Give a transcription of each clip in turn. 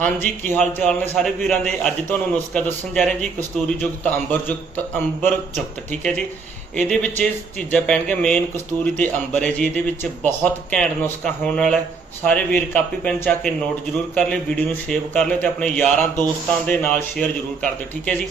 ਹਾਂਜੀ, ਕੀ ਹਾਲ ਚਾਲ ਨੇ ਸਾਰੇ ਵੀਰਾਂ ਦੇ? ਅੱਜ ਤੁਹਾਨੂੰ ਨੁਸਖਾ ਦੱਸਣ ਜਾ ਰਹੇ ਜੀ ਕਸਤੂਰੀ ਯੁਕਤ ਅੰਬਰ ਯੁਕਤ ਅੰਬਰ ਯੁਕਤ ਠੀਕ ਹੈ ਜੀ? ਇਹਦੇ ਵਿੱਚ ਇਹ ਚੀਜ਼ਾਂ ਪੈਣਗੇ ਮੇਨ ਕਸਤੂਰੀ ਤੇ ਅੰਬਰ ਹੈ ਜੀ। ਇਹਦੇ ਵਿੱਚ ਬਹੁਤ ਘੈਂਟ ਨੁਸਖਾ ਹੋਣ ਵਾਲਾ ਹੈ। ਸਾਰੇ ਵੀਰ ਕਾਪੀ, ਪੈਨ ਚਾ ਕੇ ਨੋਟ ਜ਼ਰੂਰ ਕਰ ਲਿਓ, ਵੀਡੀਓ ਨੂੰ ਸੇਵ ਕਰ ਲਿਓ ਤੇ ਆਪਣੇ ਯਾਰਾਂ, ਦੋਸਤਾਂ ਦੇ ਨਾਲ ਸ਼ੇਅਰ ਜ਼ਰੂਰ ਕਰ ਦਿਓ, ਠੀਕ ਹੈ ਜੀ?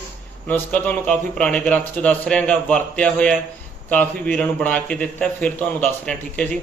ਨੁਸਖਾ ਤੁਹਾਨੂੰ ਕਾਫੀ ਪੁਰਾਣੇ ਗ੍ਰੰਥ 'ਚ ਦੱਸ ਰਿਹਾਗਾ ਵਰਤਿਆ ਹੋਇਆ ਕਾਫੀ ਵੀਰਾਂ ਨੂੰ ਬਣਾ ਕੇ ਦਿੱਤਾ, ਫਿਰ ਤੁਹਾਨੂੰ ਦੱਸ ਰਿਹਾ, ਠੀਕ ਹੈ ਜੀ?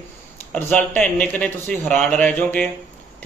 ਰਿਜ਼ਲਟ ਇੰਨੇ ਕੁ ਨੇ, ਤੁਸੀਂ ਹੈਰਾਨ ਰਹਿ ਜਾਓਗੇ।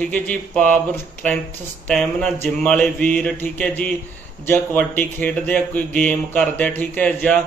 ਠੀਕ ਹੈ ਜੀ ਪਾਵਰ ਸਟਰੈਂਥ ਸਟੈਮਿਨਾ ਜਿਮ ਵਾਲੇ ਵੀਰ, ਠੀਕ ਹੈ ਜੀ, ਜਾਂ ਕਬੱਡੀ ਖੇਡਦੇ ਆ, ਕੋਈ ਗੇਮ ਕਰਦੇ ਆ, ਠੀਕ ਹੈ, ਜਾਂ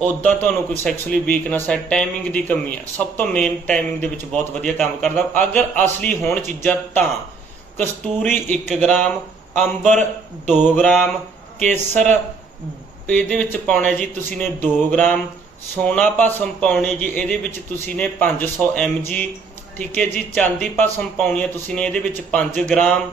ਉਦਾਂ ਤੁਹਾਨੂੰ ਕੋਈ ਸੈਕਸ਼ੂਅਲੀ ਵੀਕਨੈਸ ਹੈ ਟਾਈਮਿੰਗ ਦੀ ਕਮੀ ਹੈ, ਸਭ ਤੋਂ ਮੇਨ ਟਾਈਮਿੰਗ ਦੇ ਵਿੱਚ ਬਹੁਤ ਵਧੀਆ ਕੰਮ ਕਰਦਾ। ਅਗਰ ਅਸਲੀ ਹੋਣ ਚੀਜ਼ਾਂ ਤਾਂ ਕਸਤੂਰੀ 1 ਗ੍ਰਾਮ, ਅੰਬਰ 2 ਗ੍ਰਾਮ, ਕੇਸਰ ਇਹਦੇ ਵਿੱਚ ਪਾਉਣਾ ਜੀ, ਤੁਸੀਂ ਨੇ 2 ਗ੍ਰਾਮ, ਸੋਨਾ ਭਸਮ ਪਾਉਣੀ ਜੀ, ਇਹਦੇ ਵਿੱਚ ਤੁਸੀਂ ਨੇ 500 mg ਠੀਕ ਹੈ ਜੀ, ਚਾਂਦੀ ਭਸਮ ਪਾਉਣੀ ਹੈ ਤੁਸੀਂ ਨੇ, ਇਹਦੇ ਵਿੱਚ 5 ਗ੍ਰਾਮ।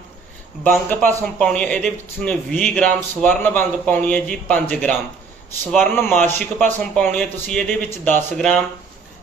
ਬੰਗ ਭਸਮ ਪਾਉਣੀ ਹੈ, ਇਹਦੇ ਵਿੱਚ ਤੁਸੀਂ ਨੇ 20 ਗ੍ਰਾਮ। ਸਵਰਨ ਬੰਗ ਪਾਉਣੀ ਹੈ ਜੀ 5 ਗ੍ਰਾਮ। ਸਵਰਨ ਮਾਸ਼ਿਕ ਭਸਮ ਪਾਉਣੀ ਹੈ, ਤੁਸੀਂ ਇਹਦੇ ਵਿੱਚ 10 ਗ੍ਰਾਮ।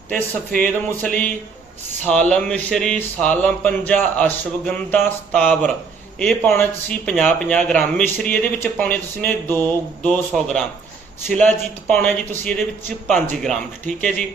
ਤੇ ਸਫੇਦ ਮੁਸਲੀ, ਸਾਲਮ ਮਿਸ਼ਰੀ, ਸਾਲਮ ਪੰਜਾ, ਅਸ਼ਵਗੰਧਾ, ਸਤਾਵਰ। ਇਹ ਪਾਉਣਾ ਤੁਸੀਂ 50 50 ਗ੍ਰਾਮ। ਮਿਸ਼ਰੀ ਇਹਦੇ ਵਿੱਚ ਪਾਉਣੀ ਤੁਸੀਂ ਨੇ 2 200 ਗ੍ਰਾਮ। ਸ਼ਿਲਾਜੀਤ ਪਾਉਣਾ ਜੀ, ਤੁਸੀਂ ਇਹਦੇ ਵਿੱਚ 5 ਗ੍ਰਾਮ। ਠੀਕ ਹੈ ਜੀ।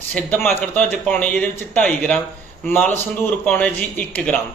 ਸਿੱਧ ਮਾਕੜ ਤੋਂ ਪਾਉਣੇ ਜੀ, ਇਹਦੇ ਵਿੱਚ 2.5 ਗ੍ਰਾਮ, ਮਲ ਸੰਧੂਰ ਪਾਉਣੇ ਜੀ 1 ਗ੍ਰਾਮ।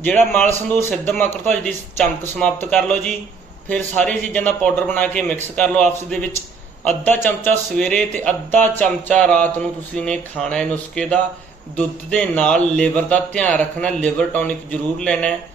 ਜਿਹੜਾ ਮਲ ਸੰਧੂਰ ਸਿੱਧ ਮਾਕੜ ਤੋਂ ਦੀ ਚਮਕ ਸਮਾਪਤ ਕਰ ਲਓ ਜੀ। ਫਿਰ ਸਾਰੀਆਂ ਚੀਜ਼ਾਂ ਦਾ ਪਾਊਡਰ ਬਣਾ ਕੇ ਮਿਕਸ ਕਰ ਲਓ ਆਪਸ ਦੇ ਵਿੱਚ। ਅੱਧਾ ਚਮਚਾ ਸਵੇਰੇ ਤੇ ਅੱਧਾ ਚਮਚਾ ਰਾਤ ਨੂੰ ਤੁਸੀਂ ਨੇ ਖਾਣਾ ਹੈ ਨੁਸਖੇ ਦਾ। ਦੁੱਧ ਦੇ ਨਾਲ ਲਿਵਰ ਦਾ ਧਿਆਨ ਰੱਖਣਾ, ਲਿਵਰ ਟੌਨਿਕ ਜ਼ਰੂਰ ਲੈਣਾ ਹੈ।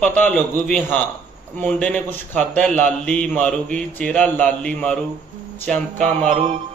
ਪਤਾ ਲੱਗੂ ਵੀ ਹਾਂ, ਮੁੰਡੇ ਨੇ ਕੁਝ ਖਾਦਾ ਲਾਲੀ ਮਾਰੂਗੀ, ਚਿਹਰਾ ਲਾਲੀ ਮਾਰੂ, ਚਮਕਾ ਮਾਰੂ।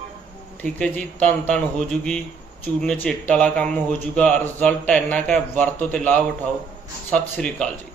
ਠੀਕ ਹੈ ਜੀ ਧੰਨ ਧੰਨ ਹੋ ਜੂਗੀ, ਚੂਰਨੇ ਚਿੱਟ ਵਾਲਾ ਕੰਮ ਹੋ ਜੂਗਾ ਰਿਜ਼ਲਟ ਇੰਨਾ ਕਾ ਵਰਤੋ ਤੇ ਲਾਭ ਉਠਾਓ। ਸਤਿ ਸ੍ਰੀ ਅਕਾਲ ਜੀ।